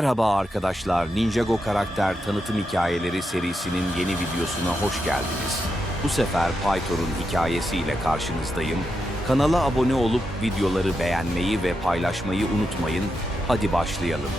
Merhaba arkadaşlar, Ninjago karakter tanıtım hikayeleri serisinin yeni videosuna hoş geldiniz. Bu sefer Pythor'un hikayesiyle karşınızdayım. Kanala abone olup videoları beğenmeyi ve paylaşmayı unutmayın. Hadi başlayalım.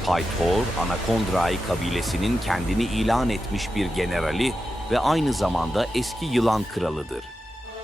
Pythor, Anakondrae kabilesinin kendini ilan etmiş bir generali ve aynı zamanda eski yılan kralıdır.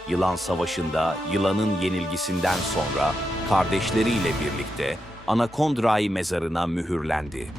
Yılan Savaşı'nda yılanın yenilgisinden sonra kardeşleriyle birlikte Anakondrae mezarına mühürlendi.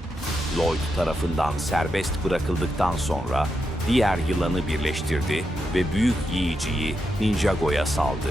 Lloyd tarafından serbest bırakıldıktan sonra diğer yılanı birleştirdi ve büyük yiyiciyi Ninjago'ya saldı.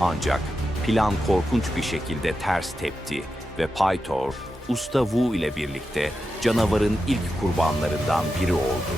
Ancak plan korkunç bir şekilde ters tepti ve Pythor, Usta Wu ile birlikte canavarın ilk kurbanlarından biri oldu.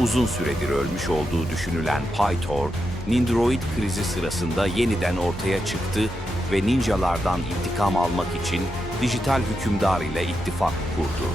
Uzun süredir ölmüş olduğu düşünülen Pythor, Nindroid krizi sırasında yeniden ortaya çıktı ve ninjalardan intikam almak için dijital hükümdar ile ittifak kurdu.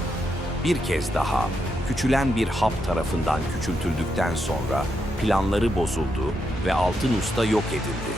Bir kez daha küçülen bir hap tarafından küçültüldükten sonra planları bozuldu ve Altın Usta yok edildi.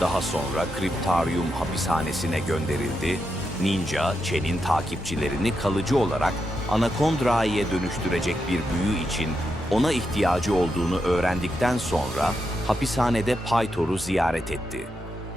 Daha sonra Kriptarium hapishanesine gönderildi. Ninja, Chen'in takipçilerini kalıcı olarak Anakondra'ya dönüştürecek bir büyü için ona ihtiyacı olduğunu öğrendikten sonra hapishanede Pythor'u ziyaret etti.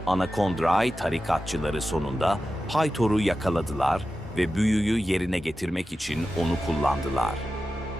Anakondra'y tarikatçıları sonunda Pythor'u yakaladılar ve büyüyü yerine getirmek için onu kullandılar.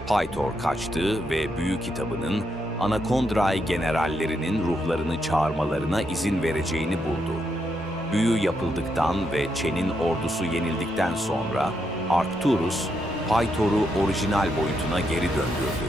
Pythor kaçtı ve büyü kitabının Anakondra'y generallerinin ruhlarını çağırmalarına izin vereceğini buldu. Büyü yapıldıktan ve Chen'in ordusu yenildikten sonra Arcturus, Pythor'u orijinal boyutuna geri döndürdü.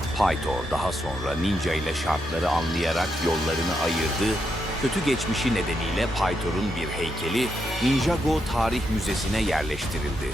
Pythor daha sonra Ninja ile şartları anlayarak yollarını ayırdı. Kötü geçmişi nedeniyle Pythor'un bir heykeli Ninjago Tarih Müzesi'ne yerleştirildi.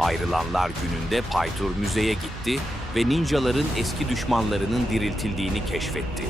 Ayrılanlar gününde Pythor müzeye gitti ve ninjaların eski düşmanlarının diriltildiğini keşfetti.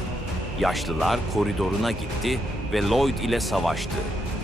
Yaşlılar koridoruna gitti ve Lloyd ile savaştı.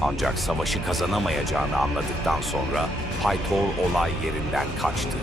Ancak savaşı kazanamayacağını anladıktan sonra Pythor olay yerinden kaçtı.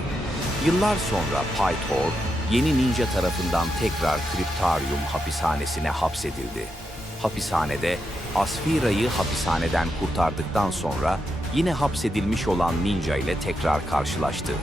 Yıllar sonra Pythor, yeni ninja tarafından tekrar Kriptarium hapishanesine hapsedildi. Hapishanede Asfira'yı hapishaneden kurtardıktan sonra yine hapsedilmiş olan ninja ile tekrar karşılaştı.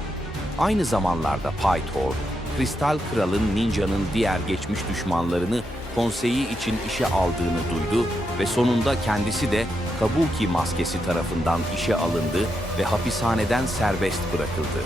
Aynı zamanlarda Pythor, Kristal Kral'ın ninjanın diğer geçmiş düşmanlarını konseyi için işe aldığını duydu ve sonunda kendisi de Kabuki maskesi tarafından işe alındı ve hapishaneden serbest bırakıldı.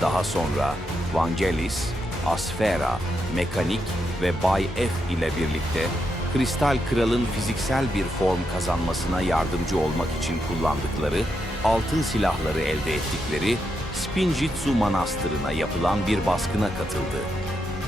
Daha sonra Vangelis, Asfera, Mekanik ve Bay F ile birlikte Kristal Kral'ın fiziksel bir form kazanmasına yardımcı olmak için kullandıkları altın silahları elde ettikleri Spinjitzu Manastırı'na yapılan bir baskına katıldı.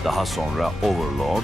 Daha sonra Overlord,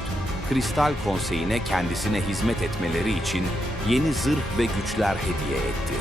Kristal Konseyi'ne kendisine hizmet etmeleri için yeni zırh ve güçler hediye etti.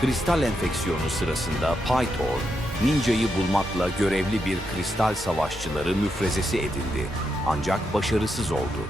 Kristal enfeksiyonu sırasında Pythor, Ninja'yı bulmakla görevli bir kristal savaşçıları müfrezesi edildi. Ancak başarısız oldu.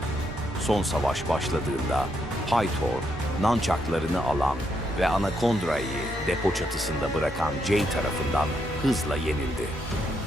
Son savaş başladığında Pythor, Nunchucklarını alan ve Anakondra'yı depo çatısında bırakan Jay tarafından hızla yenildi.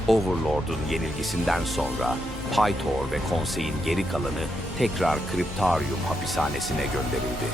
Overlord'un yenilgisinden sonra Pythor ve konseyin geri kalanı tekrar Kriptarium hapishanesine gönderildi.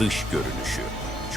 Dış görünüşü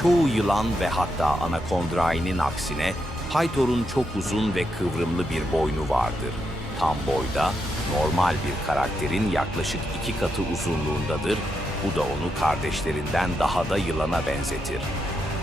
Çoğu yılan ve hatta Anakondra'nın aksine Pythor'un çok uzun ve kıvrımlı bir boynu vardır. Tam boyda, normal bir karakterin yaklaşık iki katı uzunluğundadır. Bu da onu kardeşlerinden daha da yılana benzetir.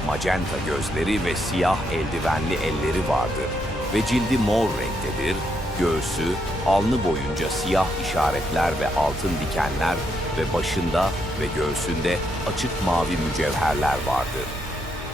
Magenta gözleri ve siyah eldivenli elleri vardır ve cildi mor renktedir. Göğsü, alnı boyunca siyah işaretler ve altın dikenler ve başında ve göğsünde açık mavi mücevherler vardır.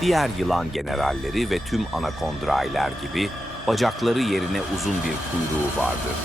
Diğer yılan generalleri ve tüm anakondrailer gibi bacakları yerine uzun bir kuyruğu vardır.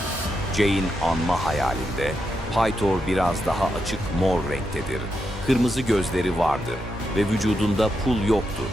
Jay'in anma hayalinde Pythor biraz daha açık mor renktedir. Kırmızı gözleri vardır ve vücudunda pul yoktur.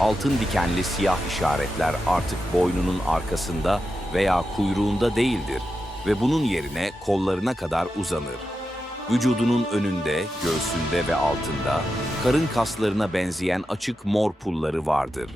Altın dikenli siyah işaretler artık boynunun arkasında veya kuyruğunda değildir ve bunun yerine kollarına kadar uzanır. Vücudunun önünde, göğsünde ve altında karın kaslarına benzeyen açık mor pulları vardır.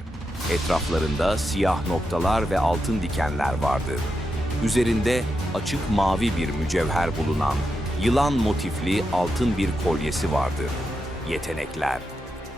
Etraflarında siyah noktalar ve altın dikenler vardır. Üzerinde açık mavi bir mücevher bulunan yılan motifli altın bir kolyesi vardır. Yetenekler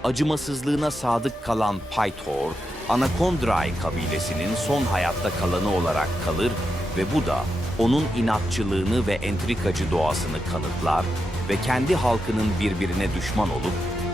Acımasızlığına sadık kalan Pythor, Anakondrae kabilesinin son hayatta kalanı olarak kalır ve bu da onun inatçılığını ve entrikacı doğasını kanıtlar ve kendi halkının birbirine düşman olup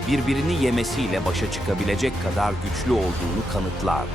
birbirini yemesiyle başa çıkabilecek kadar güçlü olduğunu kanıtlar.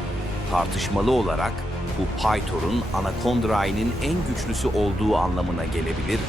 Tartışmalı olarak bu Pythor'un Anakondrae'nin en güçlüsü olduğu anlamına gelebilir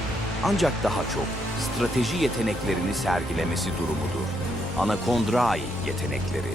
ancak daha çok strateji yeteneklerini sergilemesi durumudur. Anakondrae yetenekleri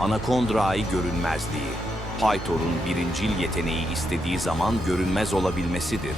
Anakondrae görünmezliği Pythor'un birincil yeteneği istediği zaman görünmez olabilmesidir.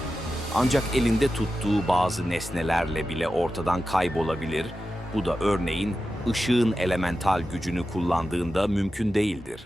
Ancak elinde tuttuğu bazı nesnelerle bile ortadan kaybolabilir. Bu da örneğin ışığın elemental gücünü kullandığında mümkün değildir.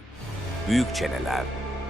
Büyük çeneler,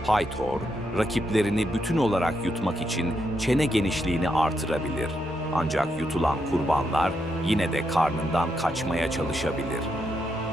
Pythor, rakiplerini bütün olarak yutmak için çene genişliğini artırabilir. Ancak yutulan kurbanlar yine de karnından kaçmaya çalışabilir.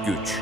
Güç,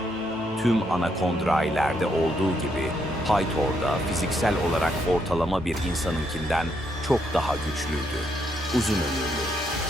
tüm anakondrailerde olduğu gibi Pythor'da fiziksel olarak ortalama bir insanınkinden çok daha güçlüydü. Uzun ömürlü.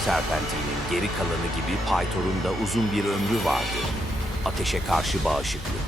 Serpentine'in geri kalanı gibi Pythor'un da uzun bir ömrü vardı. Ateşe karşı bağışıklık.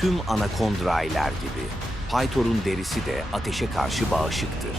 Tüm anakondrailer gibi Pythor'un derisi de ateşe karşı bağışıktır.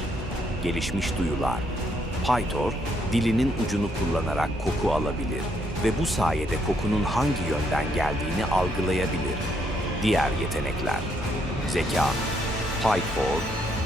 Gelişmiş duyular. Pythor, dilinin ucunu kullanarak koku alabilir ve bu sayede kokunun hangi yönden geldiğini algılayabilir. Diğer yetenekler. Zeka. Pythor,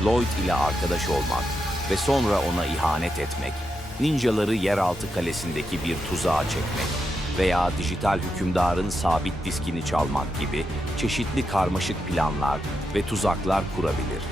Lloyd ile arkadaş olmak ve sonra ona ihanet etmek, ninjaları yeraltı kalesindeki bir tuzağa çekmek veya dijital hükümdarın sabit diskini çalmak gibi çeşitli karmaşık planlar ve tuzaklar kurabilir.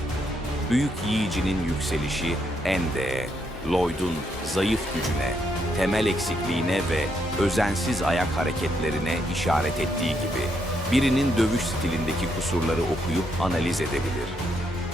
Büyük yiyicinin yükselişi Ende'ye, Lloyd'un zayıf gücüne, temel eksikliğine ve özensiz ayak hareketlerine işaret ettiği gibi birinin dövüş stilindeki kusurları okuyup analiz edebilir.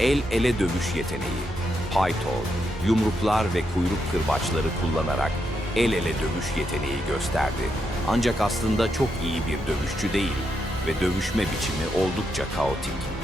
El ele dövüş yeteneği, Python, yumruklar ve kuyruk kırbaçları kullanarak el ele dövüş yeteneği gösterdi. Ancak aslında çok iyi bir dövüşçü değil ve dövüşme biçimi oldukça kaotik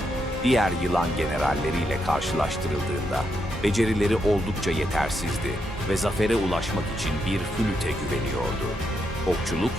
diğer yılan generalleriyle karşılaştırıldığında becerileri oldukça yetersizdi ve zafere ulaşmak için bir flüte güveniyordu. Okçuluk,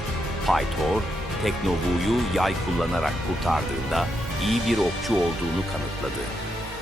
Pythor, Teknovu'yu yay kullanarak kurtardığında iyi bir okçu olduğunu kanıtladı.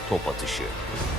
Top atışı.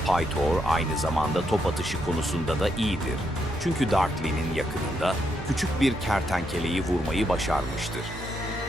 Pythor aynı zamanda top atışı konusunda da iyidir. Çünkü Darkly'nin yakınında küçük bir kertenkeleyi vurmayı başarmıştır.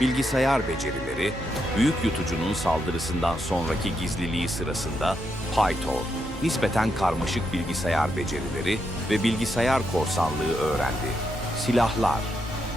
Bilgisayar becerileri, büyük yutucunun saldırısından sonraki gizliliği sırasında Python, nispeten karmaşık bilgisayar becerileri ve bilgisayar korsanlığı öğrendi. Silahlar,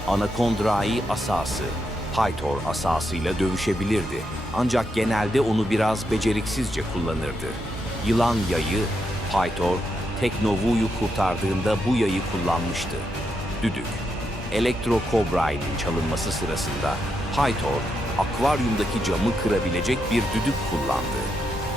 Anakondrai asası, Pythor asasıyla dövüşebilirdi ancak genelde onu biraz beceriksizce kullanırdı. Yılan yayı, Pythor, Teknovu'yu kurtardığında bu yayı kullanmıştı. Düdük, Elektro Cobra'nın çalınması sırasında Pythor, akvaryumdaki camı kırabilecek bir düdük kullandı.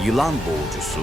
Yılan boğucusu,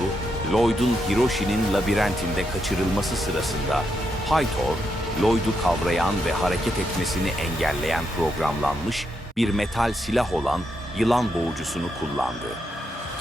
Lloyd'un Hiroshi'nin labirentinde kaçırılması sırasında Pythor, Lloyd'u kavrayan ve hareket etmesini engelleyen programlanmış bir metal silah olan yılan boğucusunu kullandı.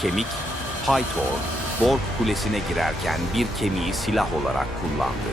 Kemik, Pythor, Borg Kulesi'ne girerken bir kemiği silah olarak kullandı.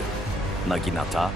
Naginata,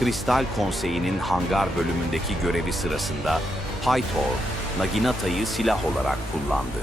Kristal Konseyi'nin hangar bölümündeki görevi sırasında Pythor, Naginata'yı silah olarak kullandı.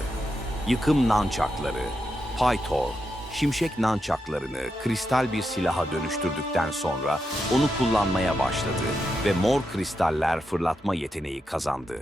Yıkım nançakları, Pythor, şimşek nançaklarını kristal bir silaha dönüştürdükten sonra onu kullanmaya başladı ve mor kristaller fırlatma yeteneği kazandı.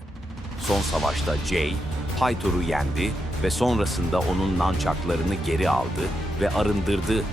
Son savaşta Jay, Pythor'u yendi ve sonrasında onun nançaklarını geri aldı ve arındırdı.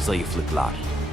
Zayıflıklar,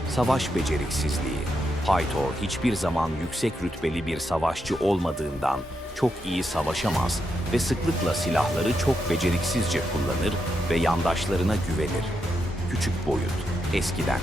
savaş beceriksizliği. Pythor hiçbir zaman yüksek rütbeli bir savaşçı olmadığından çok iyi savaşamaz ve sıklıkla silahları çok beceriksizce kullanır ve yandaşlarına güvenir. Küçük boyut, eskiden.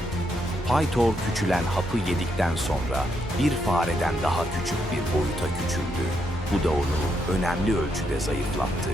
Pythor küçülen hapı yedikten sonra bir fareden daha küçük bir boyuta küçüldü. Bu da onu önemli ölçüde zayıflattı.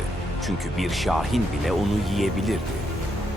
Çünkü bir şahin bile onu yiyebilirdi.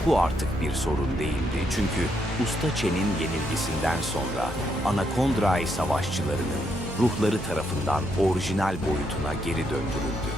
Bu artık bir sorun değildi çünkü Usta Chen'in yenilgisinden sonra Anakondrae savaşçılarının ruhları tarafından orijinal boyutuna geri döndürüldü.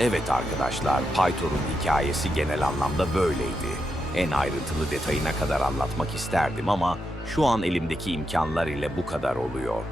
Evet arkadaşlar, Pythor'un hikayesi genel anlamda böyleydi. En ayrıntılı detayına kadar anlatmak isterdim ama şu an elimdeki imkanlar ile bu kadar oluyor.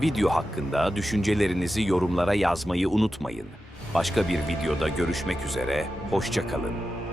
Video hakkında düşüncelerinizi yorumlara yazmayı unutmayın. Başka bir videoda görüşmek üzere, hoşçakalın.